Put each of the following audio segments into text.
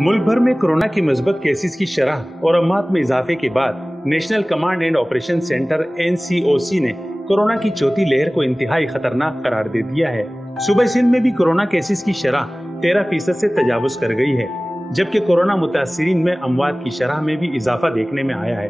मुल्क भर में कोरोना के मज़बूत केसेस की शरह और अमात में इजाफे के बाद national command and operation centre NCOC ने कोरोना की चौथी लहर को इंतहाई खतरनाक करार दे दिया है। सुबह सिंध में भी कोरोना केसेस की शरह तेरह फ़ीसद ऐसी तजावज कर गई है, जबकि कोरोना मुतासरीन में अमवात की शरह में भी इजाफा देखने में आया है।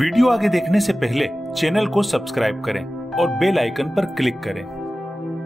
वीडियो आगे देखने से पहले चैनल को सब्सक्राइब करें और बेल आइकन पर क्लिक करें।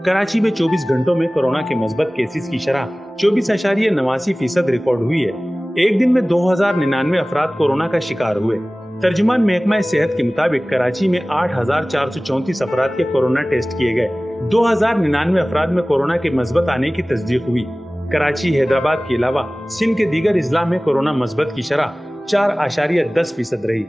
कराची में 24 घंटों में कोरोना के मजबत केसेस की शरह चौबीस अशारिय नवासी फ़ीसद रिकॉर्ड हुई है। एक दिन में दो हज़ार निन्यानवे अफराद कोरोना का शिकार हुए। तर्जुमान महकमा सेहत के मुताबिक कराची में आठ हज़ार चार सौ चौतीस अफराद के कोरोना टेस्ट किए गए। दो हज़ार निन्यानवे अफराद में कोरोना के मजबत आने की तस्दीक हुई। कराची, हैदराबाद के अलावा सिंध के दीगर इजला में कोरोना मजबत की शरह चार आशारिया दस फ़ीसद रही।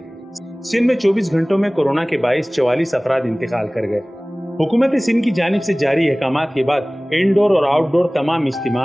सिंध में 24 घंटों में कोरोना के बाईस, चौवालीस अफराद इंतकाल कर गए। हुकूमत सिंध की जानब से जारी अहकाम के बाद इंडोर और आउटडोर तमाम इज्तम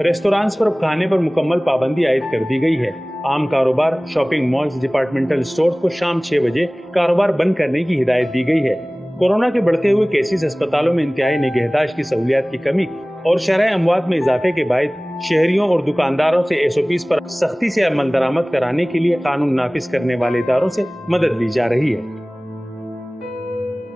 रेस्टोरेंट्स पर खाने पर मुकम्मल पाबंदी आयद कर दी गई है। आम कारोबार शॉपिंग मॉल्स डिपार्टमेंटल स्टोर्स को शाम छह बजे कारोबार बंद करने की हिदायत दी गई है। कोरोना के बढ़ते हुए केसेस अस्पतालों में इंतहाई निगहदाश की सहूलियात की कमी और शरह अमवात में इजाफे के बाद शहरियों और दुकानदारों से एस ओ पीज पर सख्ती से अमल दरामद कराने के लिए कानून नाफिज करने वाले इदारों से मदद ली जा रही है।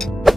Thank you.